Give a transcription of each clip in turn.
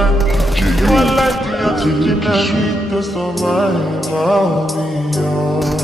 woman. One life me oxygen I need to survive. I'll be yours.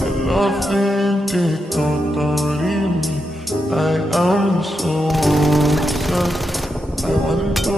I love it, totally me. I am so obsessed. I want to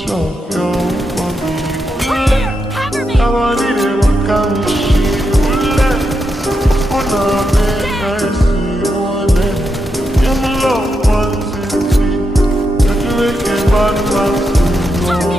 chop your body. I want to work out. She will let. Una I see one day. You're my love, one, two, three. You're making bad plans more.